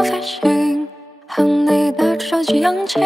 我飞行，和你的手机扬起。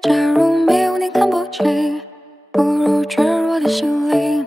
假如迷雾你看不清，不如坠入我的心里。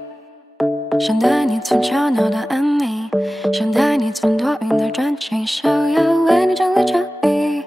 想带你从吵闹到安宁，想带你从多云到转晴，想要为你整理衬衣，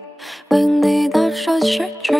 为你的手机诗句。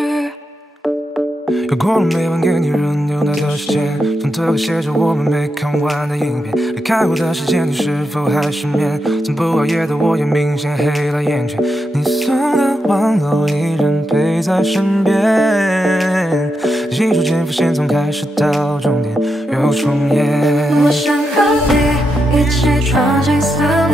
又过了每晚给你热牛奶的时间，床头还写着我们没看完的影片。离开我的时间，你是否还失眠？从不熬夜的我也明显黑了眼圈。你送的玩偶依然陪在身边，一瞬间浮现，从开始到终点又重演。我想和你一起闯进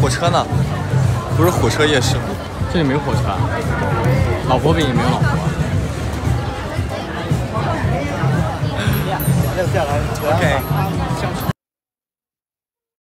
火车呢？不是火车夜市吗？这里没火车啊，老婆饼也没有老婆。OK。